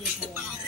Yes.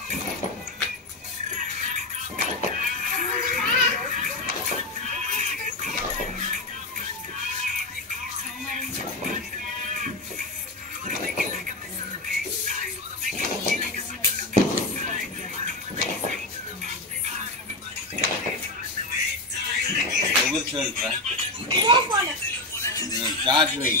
Charge me.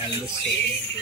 I'm the same.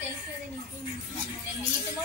తెలిసేది నీకు నేను నీటిలో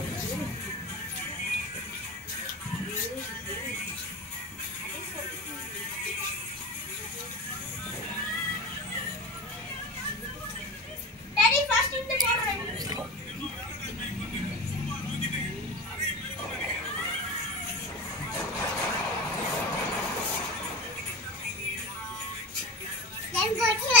I'm going to